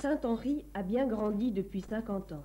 Saint-Henri a bien grandi depuis 50 ans.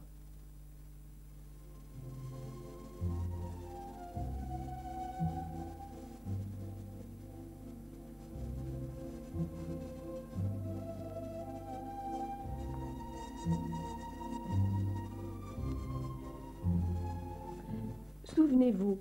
Souvenez-vous,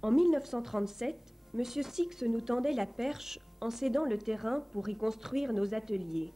en 1937, M. Six nous tendait la perche en cédant le terrain pour y construire nos ateliers.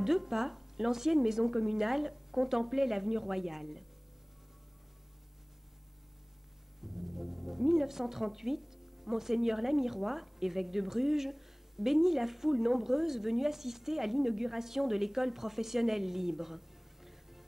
Deux pas, l'ancienne maison communale contemplait l'avenue Royale. 1938, Monseigneur Lamirois, évêque de Bruges, bénit la foule nombreuse venue assister à l'inauguration de l'école professionnelle libre.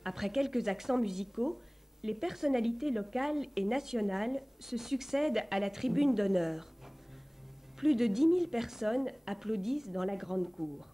Après quelques accents musicaux, les personnalités locales et nationales se succèdent à la tribune d'honneur. Plus de dix mille personnes applaudissent dans la grande cour.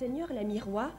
Monseigneur Lamirois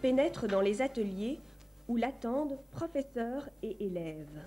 pénètre dans les ateliers où l'attendent professeurs et élèves.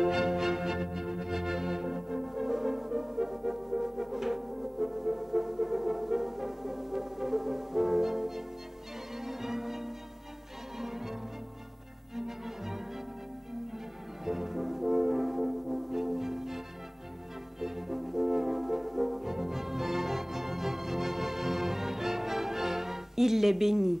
Il les bénit.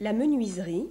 La menuiserie,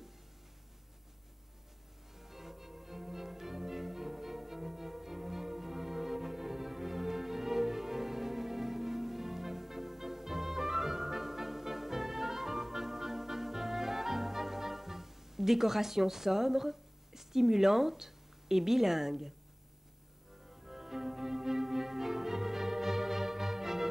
décoration sobre, stimulante et bilingue.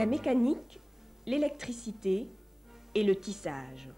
La mécanique, l'électricité et le tissage.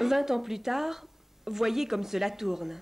Vingt ans plus tard, voyez comme cela tourne.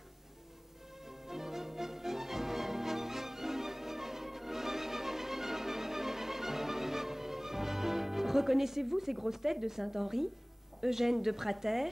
Reconnaissez-vous ces grosses têtes de Saint-Henri Eugène de Prater,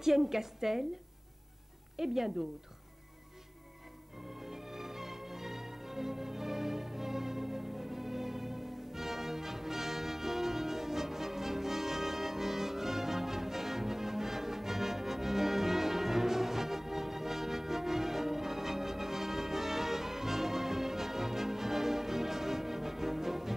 Étienne Castel et bien d'autres.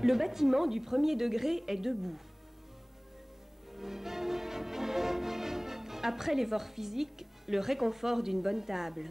Le bâtiment du premier degré est debout. Après l'effort physique, le réconfort d'une bonne table.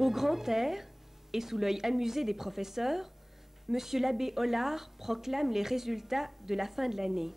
Au grand air, et sous l'œil amusé des professeurs, Monsieur l'abbé Hollard proclame les résultats de la fin de l'année.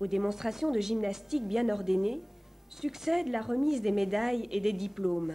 Aux démonstrations de gymnastique bien ordonnées, succède la remise des médailles et des diplômes.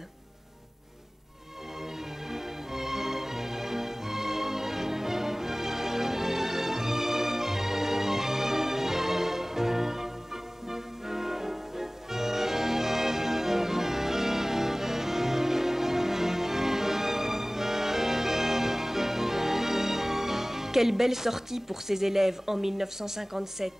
Quelle belle sortie pour ces élèves en 1957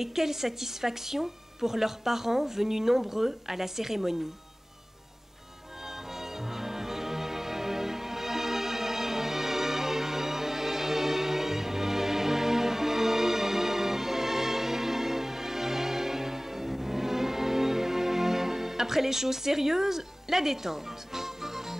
et quelle satisfaction pour leurs parents venus nombreux à la cérémonie. Après les choses sérieuses, la détente.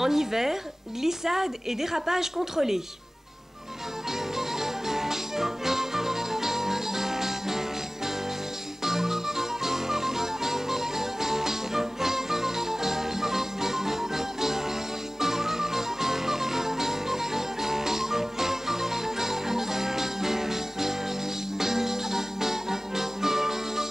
En hiver, glissade et dérapage contrôlés.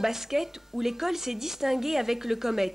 Basket où l'école s'est distinguée avec le Comet,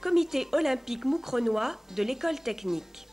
comité olympique moucronois de l'école technique.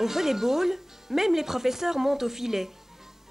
Au volleyball, même les professeurs montent au filet.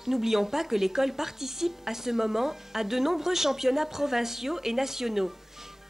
N'oublions pas que l'école participe à ce moment à de nombreux championnats provinciaux et nationaux,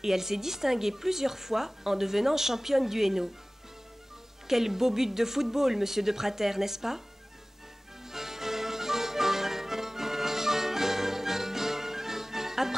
et elle s'est distinguée plusieurs fois en devenant championne du Hainaut. Quel beau but de football, monsieur de Prater, n'est-ce pas?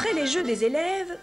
Après les jeux des élèves,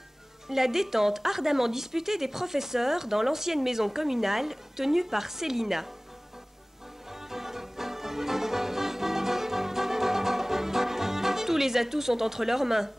la détente ardemment disputée des professeurs dans l'ancienne maison communale tenue par Célina. Tous les atouts sont entre leurs mains.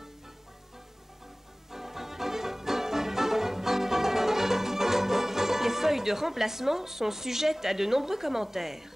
Les feuilles de remplacement sont sujettes à de nombreux commentaires.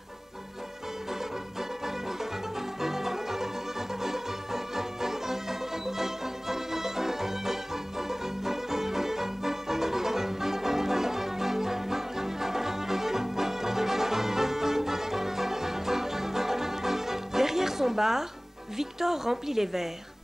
Victor remplit les verres.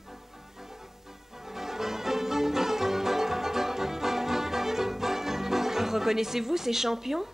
Reconnaissez-vous ces champions?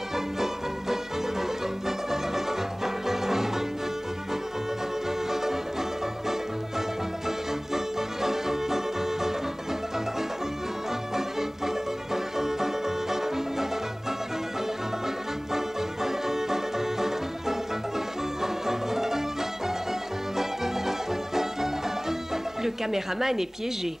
Caméraman est piégé.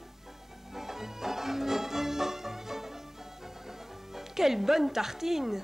Quelle bonne tartine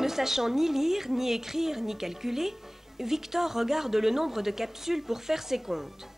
Ne sachant ni lire, ni écrire, ni calculer, Victor regarde le nombre de capsules pour faire ses comptes.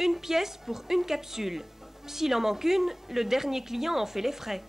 Une pièce pour une capsule. S'il en manque une, le dernier client en fait les frais.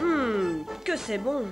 Hum, que c'est bon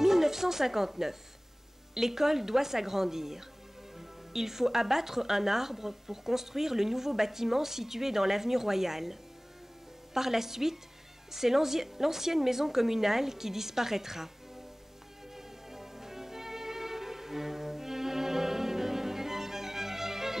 1959. L'école doit s'agrandir. Il faut abattre un arbre pour construire le nouveau bâtiment situé dans l'avenue Royale. Par la suite, c'est l'anci- l'ancienne maison communale qui disparaîtra.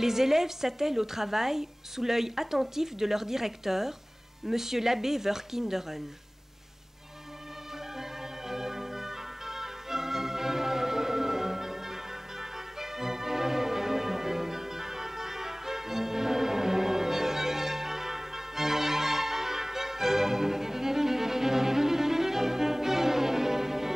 Les élèves s'attellent au travail sous l'œil attentif de leur directeur, Monsieur l'abbé Verkinderen.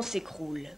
S'écroule.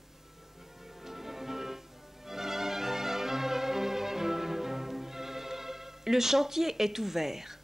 Le chantier est ouvert.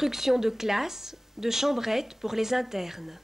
De classes, de chambrettes pour les internes.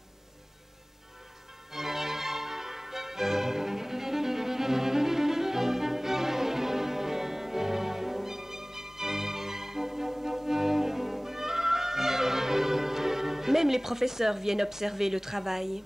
Même les professeurs viennent observer le travail.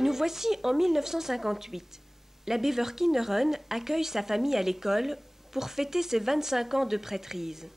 Nous voici en 1958. L'abbé Verkineren accueille sa famille à l'école pour fêter ses 25 ans de prêtrise.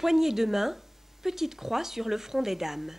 Poignée de main, petite croix sur le front des dames.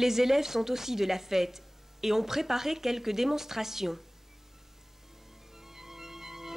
Les élèves sont aussi de la fête et ont préparé quelques démonstrations.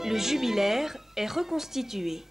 Le jubilaire est reconstitué.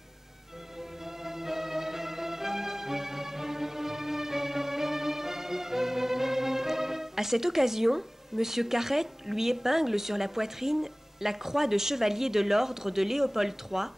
À cette occasion, M. Carrette lui épingle sur la poitrine la croix de chevalier de l'ordre de Léopold III,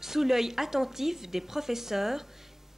sous l'œil attentif des professeurs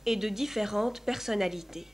et de différentes personnalités.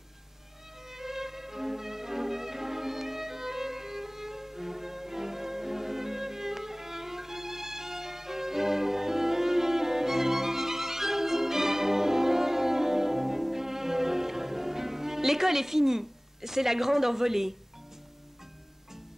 L'école est finie, c'est la grande envolée.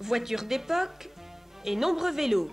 Voitures d'époque et nombreux vélos.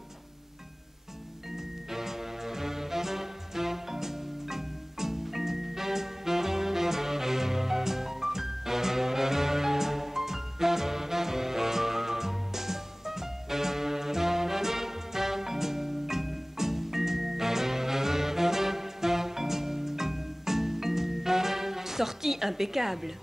Sortie impeccable.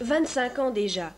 25 ans déjà.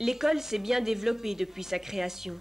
L'école s'est bien développée depuis sa création.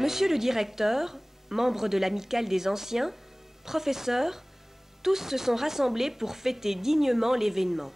Monsieur le directeur, membre de l'amicale des anciens, professeurs, tous se sont rassemblés pour fêter dignement l'événement.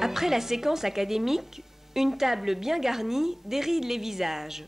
Après la séquence académique, une table bien garnie déride les visages.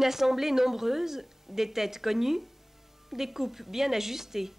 Une assemblée nombreuse, des têtes connues, des coupes bien ajustées.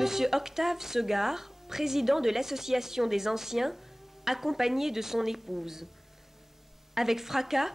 Monsieur Octave Segar, président de l'Association des Anciens, accompagné de son épouse. Avec fracas,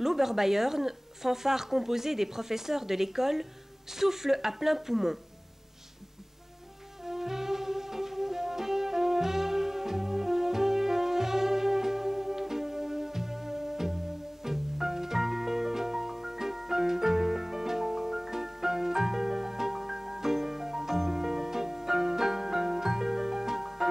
l'Oberbayern, fanfare composée des professeurs de l'école, souffle à plein poumon.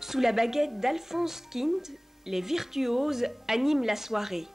Sous la baguette d'Alphonse Kint, les virtuoses animent la soirée.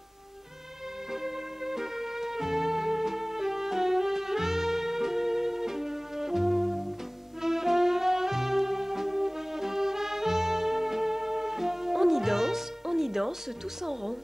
On y danse, on y danse tous en rond.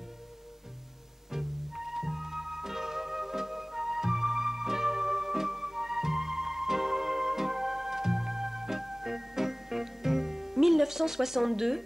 « 1962,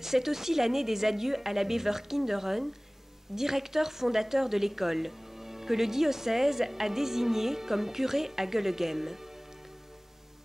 c'est aussi l'année des adieux à l'abbé Verkinderen, directeur fondateur de l'école, que le diocèse a désigné comme curé à Gullegem.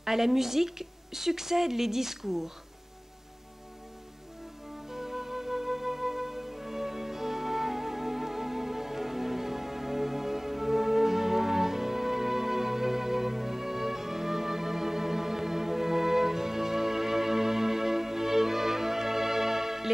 À la musique succèdent les discours.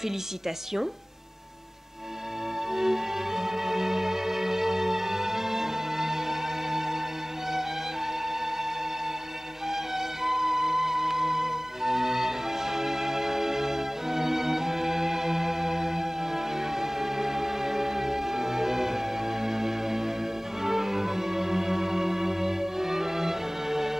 Félicitations.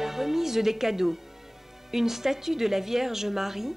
La remise des cadeaux. Une statue de la Vierge Marie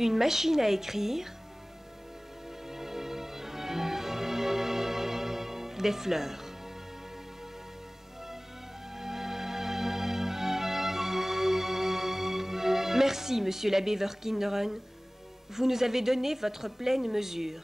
une machine à écrire, des fleurs. Merci, monsieur l'abbé Verkinderen. Vous nous avez donné votre pleine mesure.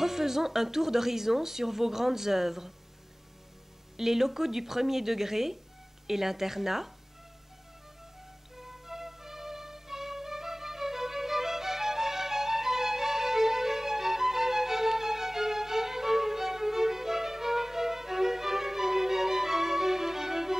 Refaisons un tour d'horizon sur vos grandes œuvres les locaux du premier degré et l'internat.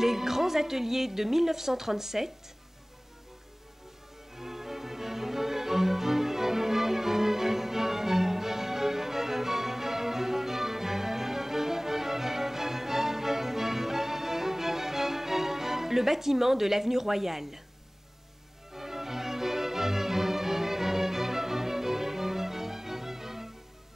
Les grands ateliers de 1937. Le bâtiment de l'avenue Royale.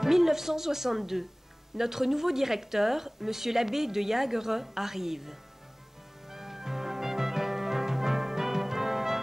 « 1962. Notre nouveau directeur, Monsieur l'abbé de Yagre, arrive.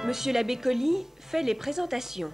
Monsieur l'abbé Colli fait les présentations.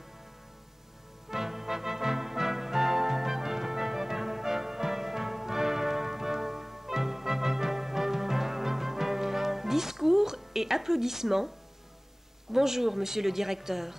Et applaudissements. Bonjour, monsieur le directeur.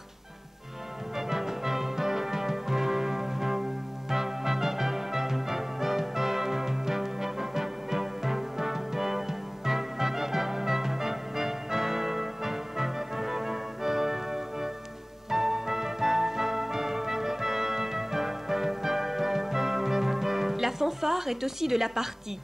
La fanfare est aussi de la partie.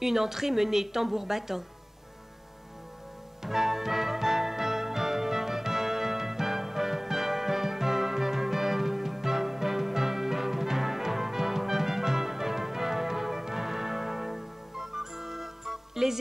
Une entrée menée tambour battant.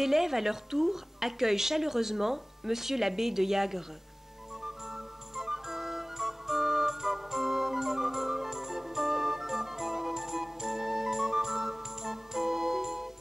Élèves, à leur tour, accueillent chaleureusement Monsieur l'abbé de Yagre.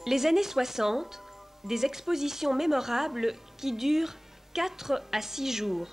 Les années 60, des expositions mémorables qui durent 4 à 6 jours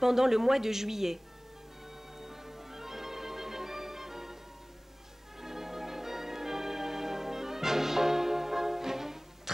pendant le mois de juillet.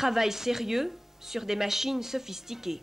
Travail sérieux sur des machines sophistiquées.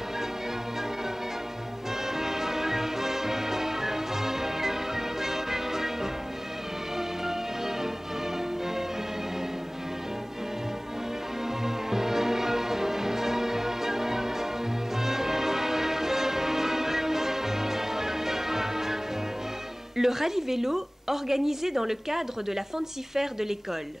Le rallye vélo organisé dans le cadre de la Fancy de l'école.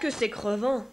Que c'est crevant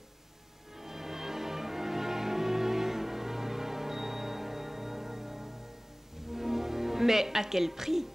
Mais à quel prix?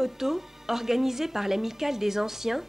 Auto, organisé par l'Amicale des Anciens,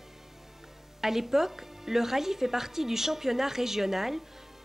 à l'époque, le rallye fait partie du championnat régional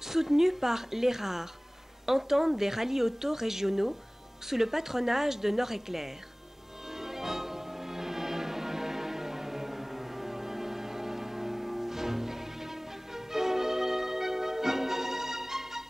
soutenu par l'ERAR, entente des rallyes auto régionaux, sous le patronage de Nord-Éclair.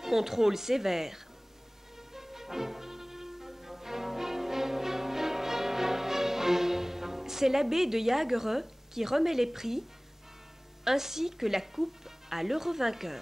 Contrôle sévère. C'est l'abbé de Yagre qui remet les prix, ainsi que la coupe à l'heureux vainqueur.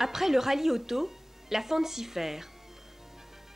Après le rallye auto, la fancifère.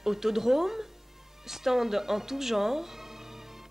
Autodrome, stand en tout genre,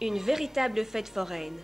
une véritable fête foraine.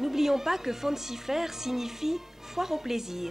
N'oublions pas que fancifère signifie foire au plaisir.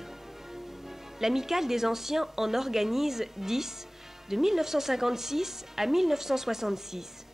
L'Amicale des Anciens en organise 10 de 1956 à 1966,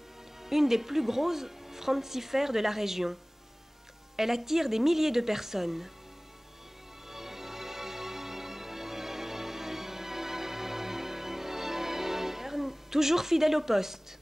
une des plus grosses fancifères de la région. Elle attire des milliers de personnes. toujours fidèle au poste.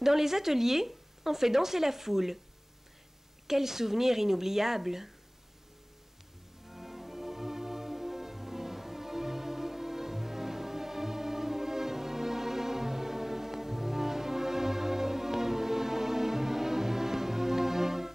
Dans les ateliers, on fait danser la foule. Quel souvenir inoubliable.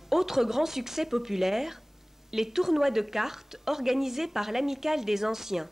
Autre grand succès populaire, les tournois de cartes organisés par l'Amicale des Anciens.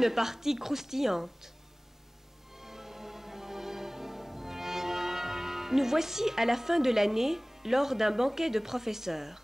Une partie croustillante. Nous voici à la fin de l'année lors d'un banquet de professeurs.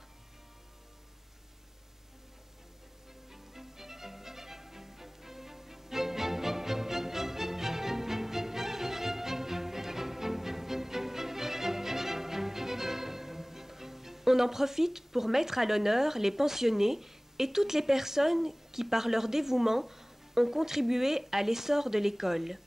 On en profite pour mettre à l'honneur les pensionnés et toutes les personnes qui, par leur dévouement, ont contribué à l'essor de l'école.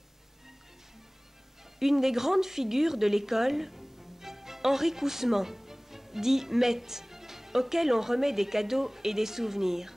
Une des grandes figures de l'école, Henri Coussement, dit Met, auquel on remet des cadeaux et des souvenirs.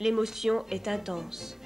L'émotion est intense.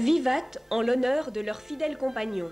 Vivat en l'honneur de leurs fidèles compagnons.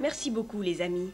Merci beaucoup les amis.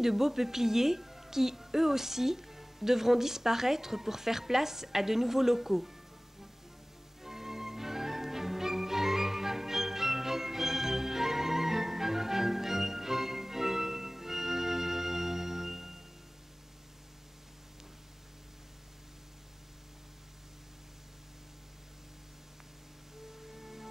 De beaux peupliers qui, eux aussi, devront disparaître pour faire place à de nouveaux locaux.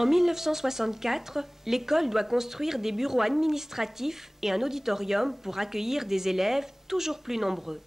En 1964, l'école doit construire des bureaux administratifs et un auditorium pour accueillir des élèves toujours plus nombreux.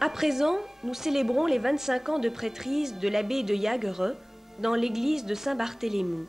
À présent, nous célébrons les 25 ans de prêtrise de l'abbé de Yagre dans l'église de Saint-Barthélemy.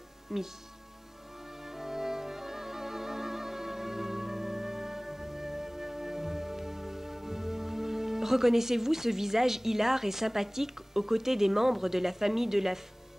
Reconnaissez-vous ce visage hilar et sympathique aux côtés des membres de la famille de la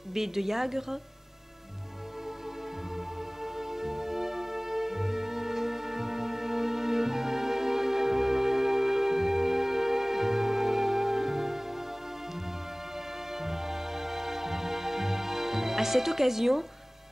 baie de Yagre À cette occasion,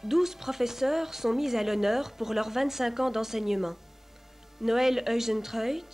douze professeurs sont mis à l'honneur pour leurs 25 ans d'enseignement. Noël Eusentreut,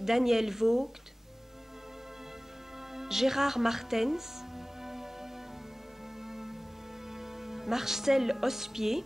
Daniel Vogt, Gérard Martens, Marcel Ospier,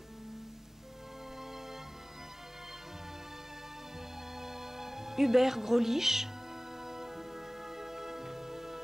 Hubert Grolich,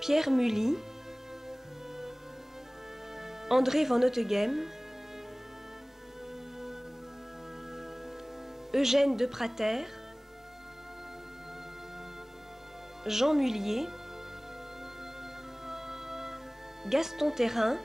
Pierre Mully, André Van Oteghem, Eugène de Jean Mullier, Gaston Terrain,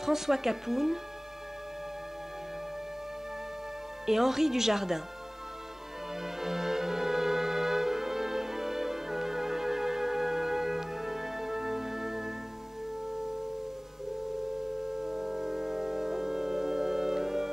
François Capoun et Henri Dujardin.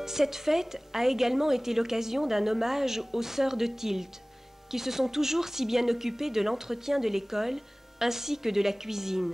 Cette fête a également été l'occasion d'un hommage aux sœurs de Tilt, qui se sont toujours si bien occupées de l'entretien de l'école ainsi que de la cuisine.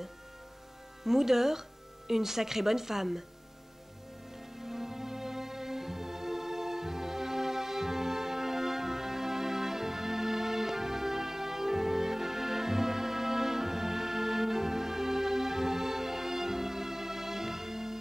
Mouder, une sacrée bonne femme.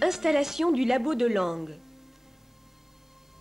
Installation du labo de langue.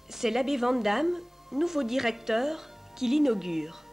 C'est l'abbé Vandamme, nouveau directeur, qui l'inaugure.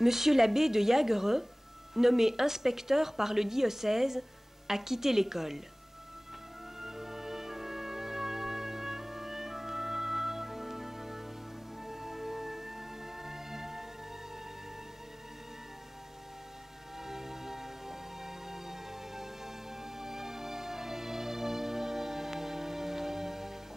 Monsieur l'abbé de Yagre, nommé inspecteur par le diocèse, a quitté l'école.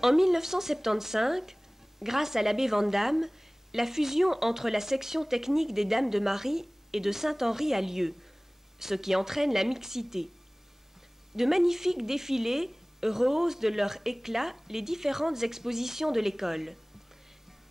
En 1975, grâce à l'abbé Vandamme, la fusion entre la section technique des Dames de Marie et de Saint-Henri a lieu, ce qui entraîne la mixité. De magnifiques défilés rehaussent de leur éclat les différentes expositions de l'école.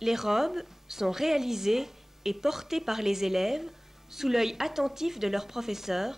Les robes sont réalisées et portées par les élèves sous l'œil attentif de leurs professeurs,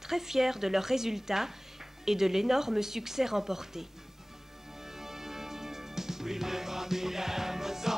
très fiers de leurs résultats et de l'énorme succès remporté. We live on the Amazon,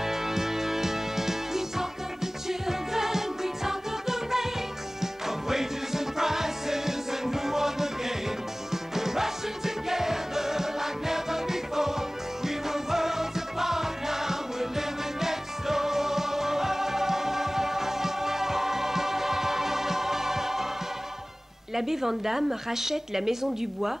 Vandamme rachète la maison du bois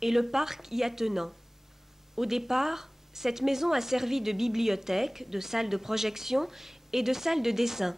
et le parc y attenant. Au départ, cette maison a servi de bibliothèque, de salle de projection et de salle de dessin.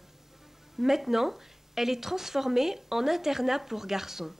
Maintenant, elle est transformée en internat pour garçons.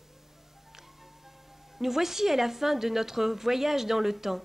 Nous voici à la fin de notre voyage dans le temps.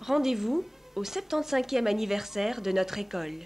Rendez-vous au 75e anniversaire de notre école.